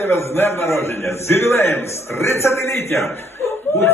Тебе з днем народження, з ювілеєм, з 30-літтям. Будь,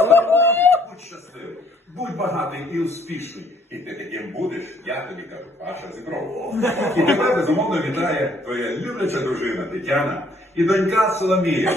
будь щасливий, будь багатий і успішний. І ти таким будеш, я тобі кажу, Паша Зібров. І тебе безумовно вітає твоя любляча дружина Тетяна і донька Соломія.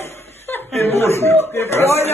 Ти мужній, красивий.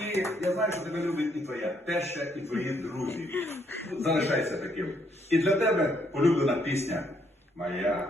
І я знаю, що тебе любить і твоя теща, і твої друзі. Залишайся таким. І для тебе улюблена пісня. Моя.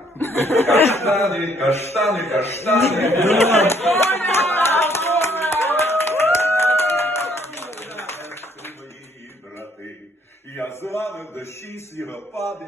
Сестри мої брати, я з вами дощі снігопади.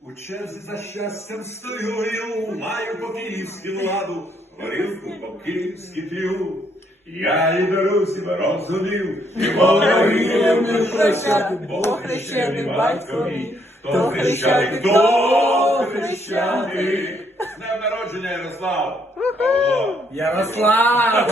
У черзі за щастям стою, маю по київськи владу, горілку по київськи п'ю. Я і друзів розгодив, і говорив, не прощати, бо хрещений батько мій, то хрещаник, то хрещаник. З днем народження, Ярослав! Павло! Ярослав!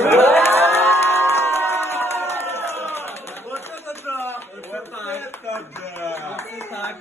Так.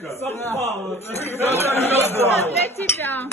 Для тебя.